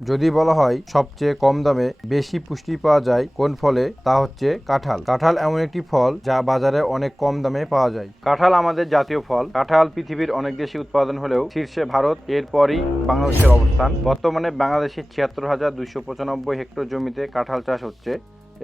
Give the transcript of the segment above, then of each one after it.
যদি বলা হয় সবচেয়ে কম দামে বেশি পুষ্টি পাওয়া যায় কোন ফলে, তা হচ্ছে কাঁঠাল। কাঁঠাল এমন একটি ফল যা বাজারে অনেক কম দামে পাওয়া যায়। কাঁঠাল আমাদের জাতীয় ফল। কাঁঠাল পৃথিবীর অনেক দেশে উৎপাদন হলেও শীর্ষে ভারত, এরপরই বাংলাদেশের অবস্থান। বর্তমানে বাংলাদেশে ছিয়াত্তর হাজার দুইশো পঁচানব্বই হেক্টর জমিতে কাঁঠাল চাষ হচ্ছে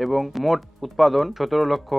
এবং মোট উৎপাদন সতেরো লক্ষ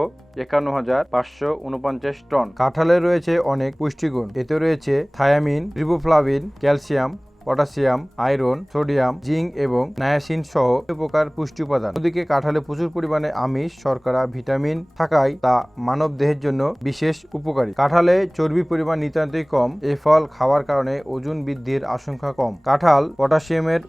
একান্ন হাজার পাঁচশো উনপঞ্চাশ টন। কাঁঠালে রয়েছে অনেক পুষ্টিগুণ। এতে রয়েছে thiamine, riboflavin, calcium potassium, iron, sodium, zinc এবং নায়াসিন সহ প্রকার পুষ্টি উপাদান। ওদিকে কাঁঠালে প্রচুর পরিমাণে আমিষ, শর্করা, ভিটামিন থাকায় তা মানব দেহের জন্য বিশেষ উপকারী। কাঁঠালে চর্বির পরিমাণ নিতান্তই কম, এ ফল খাওয়ার কারণে ওজন বৃদ্ধির আশঙ্কা কম। কাঁঠাল পটাশিয়ামের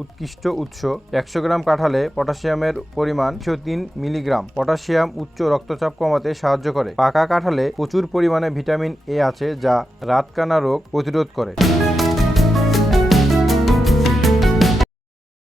উৎকৃষ্ট উৎস। একশো গ্রাম কাঁঠালে পটাশিয়ামের পরিমাণ একশো তিন মিলিগ্রাম। পটাশিয়াম উচ্চ রক্তচাপ কমাতে সাহায্য করে। পাকা কাঁঠালে প্রচুর পরিমাণে ভিটামিন এ আছে যা রাতকানা রোগ প্রতিরোধ করে।